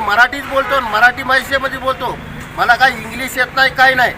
मराठीच बोलतो आणि मराठी भाषेमध्ये बोलतो. मला काही इंग्लिश येत नाही काही नाही.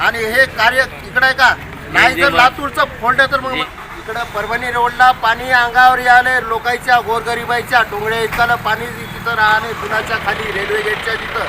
आणि हे कार्य इकडं आहे का? नाही जर लातूरचं फोडलं तर मग इकडं परभणी रोडला पाणी अंगावर आले लोकांच्या गोरगरिबाईच्या डोंगळे इतकाला पाणी तिथं राहणे पुलाच्या खाली रेल्वे गेटच्या तिथं.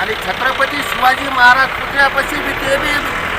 आणि छत्रपती शिवाजी महाराज पुतळ्यापाशी बी ते बी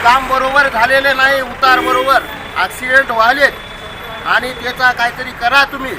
काम बरोबर झालेले नाही उतार बरोबर. ॲक्सिडेंट व्हायलेत आणि त्याचा काहीतरी करा तुम्ही.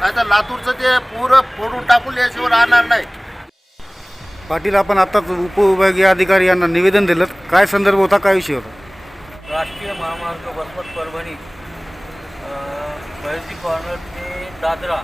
नाही तर लातूरचं ते पुरं फोडून टाकून याशिवाय राहणार नाही. पाटील आपण आताच उपविभागीय अधिकारी यांना निवेदन दिलं. काय संदर्भ होता? काय विषय होता? राष्ट्रीय महामार्ग वसमत परभणी बळजी कॉर्नर ते दादरा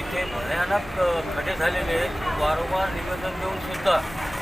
इथे भयानक अ, खड्डे झालेले आहेत. वारंवार निवेदन देऊन सुद्धा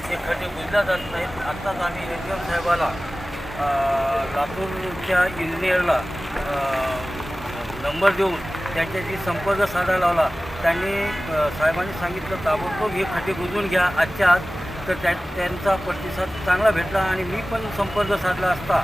ते खड्डे बुजल्या जात नाहीत. आत्ताच आम्ही एम एम साहेबाला लातूरच्या इंजिनियरला नंबर देऊन त्यांच्याशी संपर्क साधायला लावला त्यांनी साहेबांनी सांगितलं ताबडतोब हे खड्डे बुजवून घ्या आजच्या आज. तर त्या त्यांचा प्रतिसाद चांगला भेटला आणि मी पण संपर्क साधला असता.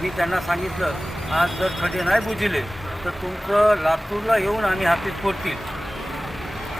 मी त्यांना सांगितलं आज जर खड्डे नाही बुजले तर तुमचं लातूरला येऊन आम्ही हातीत फोडतील.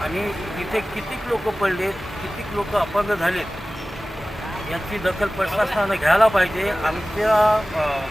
आणि इथे कितीक लोक पडलेत कितीक लोक अपंग झालेत याची दखल प्रशासनानं घ्यायला पाहिजे. आमच्या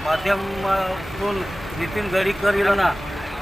माध्यमातून नितीन गडीकर यांना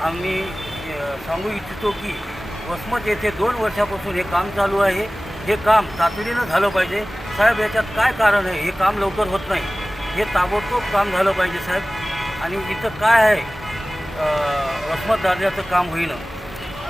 आम्ही सांगू इच्छितो की वसमत येथे दोन वर्षापासून हे काम चालू आहे. हे काम तातडीनं झालं पाहिजे. साहेब याच्यात काय कारण आहे? हे काम लवकर होत नाही. हे ताबडतोब काम झालं पाहिजे साहेब. आणि इथं काय आहे? वसमत दाद्याचं काम होईना.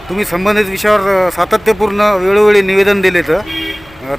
तुम्ही संबंधित विषयावर सातत्यपूर्ण वेळोवेळी निवेदन दिले तर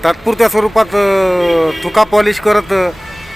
तात्पुरत्या स्वरूपात चुका पॉलिश करत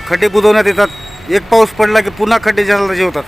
खड्डे बुजवण्यात येतात. एक पाऊस पडला की पुन्हा खड्डे ज्याला जे होतात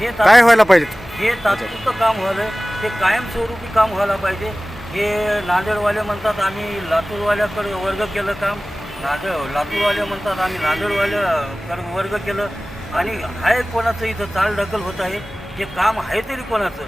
हे ता- काय व्हायला पाहिजे? हे तात्पुरतं काम व्हायलं ते कायमस्वरूपी काम व्हायला पाहिजे. हे नांदेडवाले म्हणतात आम्ही लातूरवाल्याकडे वर्ग केलं काम. नांदेड लातूरवाले म्हणतात आम्ही नांदेडवाल्याकडे वर्ग केलं. आणि आहे कोणाचं इथं चाल ढकल होत आहे? हे काम आहे तरी कोणाचं?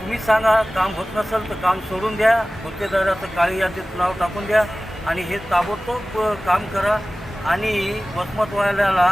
तुम्ही सांगा काम होत नसेल तर काम सोडून द्या. गुत्तेदाराचं काळी यादीत नाव टाकून द्या. आणि हे ताबडतोब काम करा. आणि वसमतवाल्याला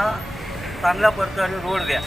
चांगल्या प्रकारे रोड द्या.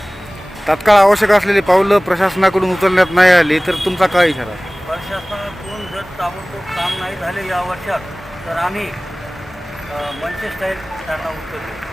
तात्काळ आवश्यक असलेली पावलं प्रशासनाकडून उचलण्यात नाही आली तर तुमचा काय इशारा प्रशासनाकडून जर ताबडतोब काम नाही झाले या वर्षात तर आम्ही अ, मनसे स्टाईल त्यांना उत्तर देऊ.